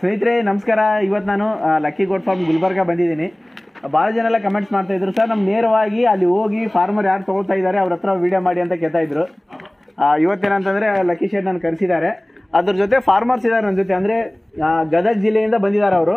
ಸ್ನೇಹಿತರೆ, ನಮಸ್ಕಾರ. ಇವತ್ತು ನಾನು ಲಕ್ಕಿ ಗೋಡ್ ಫಾರ್ಮ್ ಗುಲ್ಬರ್ಗ ಬಂದಿದ್ದೀನಿ. ಭಾಳ ಜನ ಎಲ್ಲ ಕಮೆಂಟ್ಸ್ ಮಾಡ್ತಾ ಇದ್ರು. ಸರ್ ನಮ್ ನೇರವಾಗಿ ಅಲ್ಲಿ ಹೋಗಿ ಫಾರ್ಮರ್ ಯಾರು ತಗೊಳ್ತಾ ಇದ್ದಾರೆ, ಅವ್ರ ಹತ್ರ ವಿಡಿಯೋ ಮಾಡಿ ಅಂತ ಕೇಳ್ತಾ ಇದ್ರು. ಇವತ್ತೇನಂತಂದ್ರೆ ಲಕ್ಕಿ ಶೇಡ್ ನಾನು ಕರೆಸಿದ್ದಾರೆ. ಅದ್ರ ಜೊತೆ ಫಾರ್ಮರ್ಸ್ ಇದ್ದಾರೆ ನನ್ನ ಜೊತೆ. ಅಂದ್ರೆ ಗದಗ ಜಿಲ್ಲೆಯಿಂದ ಬಂದಿದ್ದಾರೆ ಅವರು.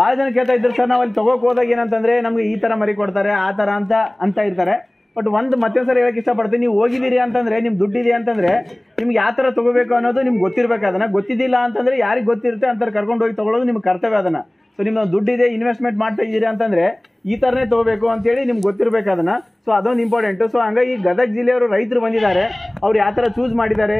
ಭಾಳ ಜನ ಕೇಳ್ತಾ ಇದ್ರು, ಸರ್, ನಾವು ಅಲ್ಲಿ ತಗೋಕ್ ಹೋದಾಗ ಏನಂತಂದ್ರೆ, ನಮ್ಗೆ ಈ ತರ ಮರಿ ಕೊಡ್ತಾರೆ, ಆ ತರ ಅಂತ ಅಂತ ಇರ್ತಾರೆ. ಬಟ್ ಒಂದು ಮತ್ತೆ ಸರಿ ಹೇಳಕ್ ಇಷ್ಟಪಡ್ತೀನಿ. ನೀವು ಹೋಗಿದ್ದೀರಿ ಅಂತಂದ್ರೆ, ನಿಮ್ ದುಡ್ಡಿದೆ ಅಂತಂದ್ರೆ, ನಿಮ್ಗೆ ಯಾವ ತರ ತಗೋಬೇಕು ಅನ್ನೋದು ನಿಮ್ಗೆ ಗೊತ್ತಿರ್ಬೇಕು ಅದನ್ನ. ಗೊತ್ತಿದ್ದಿಲ್ಲ ಅಂತಂದ್ರೆ ಯಾರಿಗೆ ಗೊತ್ತಿರುತ್ತೆ ಅಂತ ಕರ್ಕೊಂಡು ಹೋಗಿ ತಗೊಳ್ಳೋದು ನಿಮ್ಗೆ ಕರ್ತವ್ಯ ಅದನ್ನ. ಸೊ ನಿಮ್ಮ ದುಡ್ಡಿದೆ ಇನ್ವೆಸ್ಟ್ಮೆಂಟ್ ಮಾಡ್ತಾ ಇದ್ದೀರಿ ಅಂತಂದ್ರೆ ಈ ತರನೇ ತಗೋಬೇಕು ಅಂತೇಳಿ ನಿಮ್ಗೆ ಗೊತ್ತಿರಬೇಕು ಅದನ್ನ. ಸೊ ಅದೊಂದು ಇಂಪಾರ್ಟೆಂಟ್ ಸೊ ಹಂಗಾಗಿ ಗದಗ ಜಿಲ್ಲೆಯವರು ರೈತರು ಬಂದಿದ್ದಾರೆ. ಅವ್ರು ಯಾವ ತರ ಚೂಸ್ ಮಾಡಿದ್ದಾರೆ,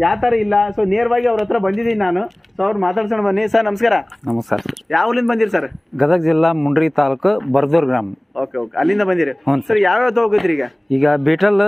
ಯಾವ ತರ ಇಲ್ಲ. ಸೊ ನೇರವಾಗಿ ಅವ್ರ ಹತ್ರ ಬಂದಿದ್ದೀನಿ ನಾನು. ಅವ್ರು ಮಾತಾಡ್ಸೋಣ ಬನ್ನಿ. ಸರ್ ನಮಸ್ಕಾರ. ನಮಸ್ಕಾರ ಯಾವ ಯಾವ್ಲಿಂದ ಬಂದಿರಿ ಸರ್ ಗದಗ ಜಿಲ್ಲಾ ಮುಂಡ್ರಿ ತಾಲೂಕು ಬರ್ದೂರ್ ಗ್ರಾಮ. ಓಕೆ ಓಕೆ ಅಲ್ಲಿಂದ ಬಂದಿರಿ. ಹ್ಞೂ ಸರ್. ಯಾವ್ಯಾವ ತಗೋತೀರಿ ಈಗ? ಈಗ ಬೀಟಲ್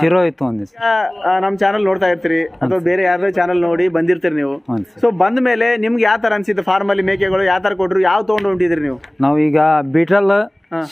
ಶಿರೋ ಇತ್ತು ಒಂದ್ ದಿವ್ಸ. ಈಗ, ಆ, ನಮ್ ಚಾನಲ್ ನೋಡ್ತಾ ಇರ್ತೀರಿ. ಅಥವಾ ಬೇರೆ ಯಾರ್ದೋ ಚಾನಲ್ ನೋಡಿ ಬಂದಿರ್ತೀರಿ ನೀವು. ಸೊ ಬಂದ ಮೇಲೆ ನಿಮ್ಗೆ ಯಾವ ತರ ಅನ್ಸಿತ್ತು? ಫಾರ್ಮ್ ಅಲ್ಲಿ ಮೇಕೆಗಳು ಯಾವ ತರ ಕೊಟ್ರು? ಯಾವ ತಗೊಂಡು ಹೊಂಟಿದ್ರಿ ನೀವು? ನಾವು ಈಗ ಬೀಟಲ್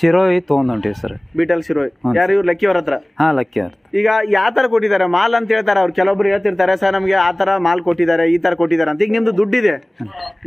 ಶಿರೋ ತೊಗೊಂಡ್ ಹೊಂಟೀವಿ ಸರ್. ಬಿಟಲ್ ಶಿರೋಯ್. ಯಾರು ಇವ್ರು? ಲಕ್ಕಿ ಅವ್ರ ಹತ್ರ? ಹಾ ಲಕ್ಕಿ ಅವ್ರ ಈಗ ಯಾವ ತರ ಕೊಟ್ಟಿದ್ದಾರೆ? ಮಾಲ್ ಅಂತ ಹೇಳ್ತಾರೆ ಅವ್ರು ಕೆಲವೊಬ್ರು ಹೇಳ್ತಿರ್ತಾರೆ ಸರ್ ನಮ್ಗೆ ಆ ತರ ಮಾಲ್ ಕೊಟ್ಟಿದ್ದಾರೆ ಈ ತರ ಕೊಟ್ಟಿದ್ದಾರೆ ಅಂತ. ಈಗ ನಿಮ್ದು ದುಡ್ಡಿದೆ.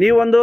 ನೀವೊಂದು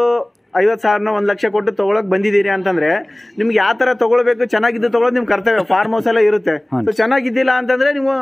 ಐವತ್ ಸಾವಿರನ ಒಂದ್ ಲಕ್ಷ ಕೊಟ್ಟು ತಗೊಳಕ್ ಬಂದಿದ್ದೀರಿ ಅಂತಂದ್ರೆ ನಿಮ್ಗೆ ಯಾವ ತರ ತಗೊಳ್ಬೇಕು ಚೆನ್ನಾಗಿದ್ದು ತಗೊಳೋದು ನಿಮ್ ಕರ್ತವ್ಯ. ಫಾರ್ಮ್ ಹೌಸ್ ಎಲ್ಲ ಇರುತ್ತೆ. ಸೊ ಚೆನ್ನಾಗಿದ್ದಿಲ್ಲ ಅಂತಂದ್ರೆ ನೀವು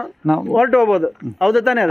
ಹೊರಟು ಹೋಗ್ಬೋದು. ಹೌದು ತಾನೇ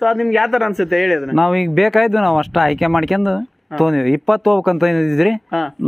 ಸೊ ಅದು ನಿಮ್ಗೆ ಯಾವ ತರ ಅನ್ಸುತ್ತೆ? ಹೇಳಿ ಅದನ್ನ. ನಾವ್ ಈಗ ಬೇಕಾಯ್ತು ನಾವು ಅಷ್ಟ ಆಯ್ಕೆ ಮಾಡ್ಕೊಂಡು ತೊಗೊಂಡಿವಿ ಇಪ್ಪತ್ತು ಹೋಗ್ಬೇಕಂತ ಇದ್ರಿ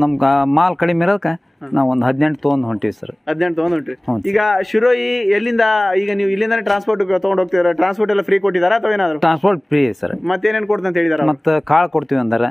ನಮ್ಗ ಮಾಲ್ ಕಡಿಮೆ ಇರೋದಕ್ಕ ನಾವ್ ಒಂದು ಹದಿನೆಂಟು ತೊಗೊಂಡ್ ಹೊಂಟಿವಿ ಸರ್ ಹದಿನೆಂಟು ತೊಗೊಂಡು ಹೊಂಟ್ರಿ. ಈಗ ಶಿರೋಯಿ ಎಲ್ಲಿಂದ ಈಗ ನೀವು ಇಲ್ಲಿಂದಾನೆ ಟ್ರಾನ್ಸ್ಪೋರ್ಟ್ ತಗೊಂಡು ಹೋಗ್ತಿದಾರ ಟ್ರಾನ್ಸ್ಪೋರ್ಟ್ ಎಲ್ಲ ಫ್ರೀ ಕೊಟ್ಟಿದಾರ ಅಥವಾ ಏನಾದ್ರು? ಟ್ರಾನ್ಸ್ಪೋರ್ಟ್ ಫ್ರೀ ಸರ್ ಮತ್ತೇನೇನ್ ಕೊಡ್ತಂತ ಹೇಳಿದಾರ ಮತ್ತ ಕಾಳು ಕೊಡ್ತೀವಿ ಅಂದಾರ.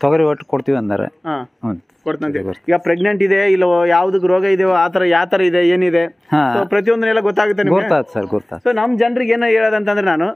ತೊಗರಿ ಒಟ್ಟು ಕೊಡ್ತೀವಿ ಅಂದಾರ. ಹಾ. ಹ್ಞೂ ಕೊಡ್ತಂತೆ ಈಗ ಪ್ರೆಗ್ನೆಂಟ್ ಇದೆ ಇಲ್ಲ ಯಾವ್ದಕ್ ರೋಗ ಇದೆ ಆ ತರ ಯಾವ ತರ ಇದೆ ಏನಿದೆ? ಪ್ರತಿಯೊಂದನ್ನೆಲ್ಲ ಗೊತ್ತಾಗುತ್ತೆ ಗೊತ್ತಾಗ್ತದೆ ಸರ್ ಗೊತ್ತಾಗ್ತದೆ ಸೊ ನಮ್ ಜನರಿಗೆ ಏನೋ ಹೇಳೋದಂತಂದ್ರೆ ನಾನು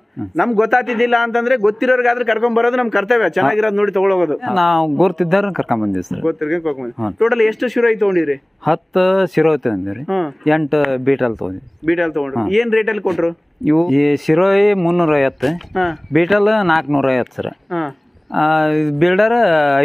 ನಮ್ಗೆ ಗೊತ್ತಾತಿದ್ದಿಲ್ಲ ಅಂತಂದ್ರೆ ಗೊತ್ತಿರೋರ್ಗಾದ್ರೆ ಕರ್ಕೊಂಡ್ ಬರೋದು ನಮ್ ಕರ್ತವ್ಯ. ಚೆನ್ನಾಗಿರೋದು ನೋಡಿ ತಗೊಳೋದು. ನಾವು ಗೊತ್ತಿದ್ದಾರ ಕರ್ಕೊಂಡ್ ಬಂದಿವಿ ಸರ್ ಗೊತ್ತಿರ್ಗೆ ಕರ್ಕೊಂಡ್ ಹ್ಮ್. ಟೋಟಲ್ ಎಷ್ಟು ಶಿರೋಯಿ ತಗೊಂಡಿರಿ ಹತ್ತು ಶಿರೋ ತಗೊಂಡಿರಿ ಎಂಟು ಬೀಟಲ್ ತಗೊಂಡಿ ಬೀಟಲ್ ತಗೊಂಡ್ರಿ. ಏನ್ ರೇಟ್ ಅಲ್ಲಿ ಕೊಟ್ರು? ಇವು ಈ ಶಿರೋಯಿ ಮುನ್ನೂರ ಐವತ್ತು ಬೀಟಲ್ ನಾಲ್ಕುನೂರ ಐವತ್ತು ಸರ್ ಬಿಲ್ಡರ್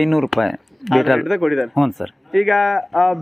ಐನೂರು ರೂಪಾಯಿ ಬೀಟಲ್. ಹ್ಞೂ ಸರ್. ಈಗ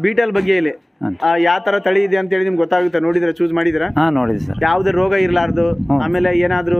ಬೀಟಲ್ ಬಗ್ಗೆ ಇಲ್ಲಿ. ಯಾವ ತರ ತಳಿ ಇದೆ ಅಂತ ಹೇಳಿ ನಿಮ್ಗೆ ಗೊತ್ತಾಗುತ್ತೆ. ನೋಡಿದ್ರೆ ಚೂಸ್ ಮಾಡಿದ್ರ ಹಾ ನೋಡಿದ್ವಿ ಸರ್. ಯಾವ್ದೇ ರೋಗ ಇರಲಾರ್ದು ಆಮೇಲೆ ಏನಾದ್ರೂ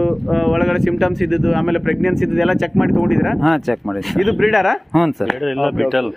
ಒಳಗಡೆ ಸಿಂಪ್ಟಮ್ಸ್ ಇದ್ದದ್ದು ಆಮೇಲೆ ಪ್ರೆಗ್ನೆನ್ಸಿ ಇದ್ದದ್ದು ಎಲ್ಲ ಚೆಕ್ ಮಾಡಿ ತಗೊಂಡಿದ್ರ ಹಾಂ ಚೆಕ್ ಮಾಡಿ ಇದು ಬ್ರೀಡರಾ ಹ್ಞೂ sir. Beetle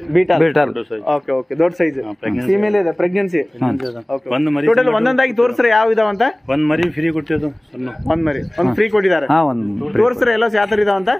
beetle okay okay ದೊಡ್ಡ ಸೈಜ್ ಫೀಮೇಲ್ ಇದೆ ಪ್ರೆಗ್ನೆನ್ಸಿ ಒಂದ್ ಮರಿ ಟೋಟಲ್ ಒಂದೊಂದಾಗಿ ತೋರಿಸ್ರೆ ಯಾವ ಇದಾವಂತ ಒಂದ್ ಮರಿ ಫ್ರೀ ಕೊಟ್ಟಿದ್ದು ಒಂದ್ ಮರಿ. ಒಂದ್ ಫ್ರೀ ಕೊಟ್ಟಿದ್ದಾರೆ. ಹಾಂ ಒಂದು ತೋರಿಸ್ರೆ ಎಲ್ಲ ಯಾವ ತರ ಇದಾವಂತ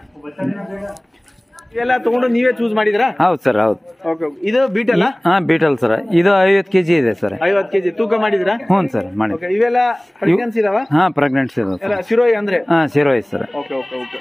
ಇವೆಲ್ಲ ತಗೊಂಡು ನೀವೇ ಚೂಸ್ ಮಾಡಿದ್ರಾ ಹೌದು ಸರ್ ಹೌದು. ಓಕೆ ಇದು ಬೀಟಲ್ ಹಾ ಬೀಟಲ್ ಸರ್. ಇದು ಐವತ್ತು ಕೆಜಿ ಇದೆ ಸರ್. ಐವತ್ತು ಕೆಜಿ. ತೂಕ ಮಾಡಿದ್ರಾ ಹ್ಞೂ ಸರ್ ಮಾಡಿ ಓಕೆ ಇವೆಲ್ಲ ಪ್ರೆಗ್ನೆನ್ಸಿ ಇದಾವ? ಹಾ ಪ್ರೆಗ್ನೆನ್ಸಿ ಇದೆ ಎಲ್ಲ ಶಿರೋಯಿ ಅಂದ್ರೆ? ಹಾ Sirohi sir. Okay okay okay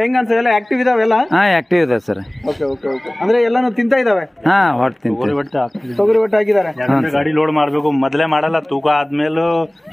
ಹೆಂಗ ಅನ್ಸಲ್ಲ ಆಕ್ಟಿವ್ ಇದಾವೆಲ್ಲ ಹಾ ಆಕ್ಟಿವ್ ಇದೆ ಸರ್. ಓಕೆ ಓಕೆ ಓಕೆ ಅಂದ್ರೆ ಎಲ್ಲಾನು ತಿಂತಾ ಇದಾವೆ? ಹಾಂ ಹೊಟ್ಟು ತಿಂತೀವಿ. ಬಟ್ಟೆ ತೊಗರಿ ಒಟ್ಟು ಹಾಕಿದ್ದಾರೆ? ಗಾಡಿ ಲೋಡ್ ಮಾಡಬೇಕು. ಮೊದಲೇ ಮಾಡಲ್ಲ. ತೂಕ ಆದ್ಮೇಲೆ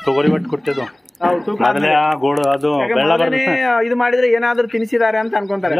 ತೊಗರಿ ಬಟ್ಟೆ ತೂಕ ಮೊದಲೇ ಆ ಗೋಡು ಅದು ಬೆಳ್ಳ ಮೊದಲನೇ ಇದು ಮಾಡಿದ್ರೆ ಏನಾದ್ರೂ ತಿನ್ಸಿದ್ದಾರೆ ಅಂತ ಅನ್ಕೊಂತಾರೆ.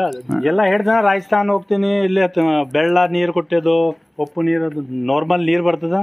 ಎಲ್ಲ ಹೇಳ್ತಾನೆ ರಾಜಸ್ಥಾನ್ ಹೋಗ್ತೀನಿ ಇಲ್ಲೇ ತ- ಬೆಳ್ಳ ನೀರ್ ಕೊಟ್ಟಿದ್ದು ಉಪ್ಪು ನೀರ್ ನಾರ್ಮಲ್ ನೀರ್ ಬರ್ತದ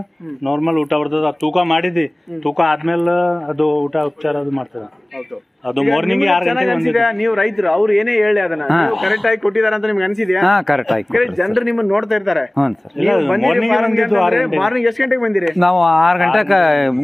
ನಾರ್ಮಲ್ ಊಟ ಬರ್ತದ ತೂಕ ಮಾಡಿದ್ದಿ ತೂಕ ಆದ್ಮೇಲೆ ಅದು ಊಟ ಉಪಚಾರ ಅದು ಮಾಡ್ತದ. ಅದು ಮಾರ್ನಿಂಗ್ ಆರು ಚೆನ್ನಾಗಿ ಗಂಟೆಗೆ ಅನ್ಸಿದೆ ನೀವು ರೈತರು ಅವ್ರು ಏನೇ ಹೇಳಿ ಅದನ್ನ. ನೀವು ಕರೆಕ್ಟ್ ಆಗಿ ಕೊಟ್ಟಿದಾರೆ ಅಂತ ನಿಮ್ಗೆ ಅನ್ಸಿದ್ಯಾ? ಹಾ ಕರೆಕ್ಟ್ ಆಗಿ ಜನರು ನಿಮ್ಮನ್ನ ನೋಡ್ತಾ ಇರ್ತಾರೆ. ಮಾರ್ನಿಂಗ್ ಎಷ್ಟು ಗಂಟೆಗೆ ಬಂದಿರಿ? ನಾವು ಆರು ಗಂಟೆಗೆ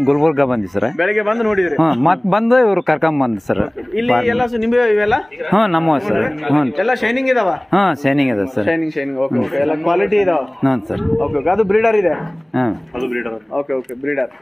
ಗುಲ್ಬರ್ಗ ಬಂದಿ ಸರ್. ಬೆಳಗ್ಗೆ ಬಂದು ನೋಡಿದ್ರಿ. ಮತ್ ಮತ್ತೆ ಬಂದು ಇವ್ರು ಕರ್ಕೊಂಡ್ ಬಂದ್ ಸರ್. ಇಲ್ಲಿ ಎಲ್ಲ ನಿಮ್ಗೆ ಇವೆಲ್ಲ? ಹಾ ನಮ್ಮ ಸರ್. ಹ್ಞೂ. ಎಲ್ಲ ಶೈನಿಂಗ್ ಇದಾವ? ಹಾ ಶೈನಿಂಗ್ ಇದೆ sir. Shining shining okay okay ಎಲ್ಲ ಕ್ವಾಲಿಟಿ ಇದಾವ? ಹ್ಞೂ ಸರ್. ಓಕೆ ಓಕೆ ಅದು ಬ್ರೀಡರ್ ಇದೆ? ಹಾ ಅದು breeder okay okay breeder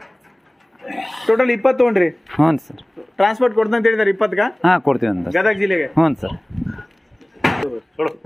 total ಇಪ್ಪತ್ತು ತೊಗೊಂಡ್ರಿ? ಹ್ಞೂ ಸರ್. ಟ್ರಾನ್ಸ್ಪೋರ್ಟ್ ಕೊಡ್ತಂತ ಹೇಳಿದಾರೆ ಗಾ ಹಾಂ ಕೊಡ್ತೀವಿ ಅಂತ ಗದಗ ಜಿಲ್ಲೆಗೆ? ಹ್ಞೂ sir.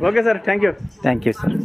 Okay sir thank you thank you sir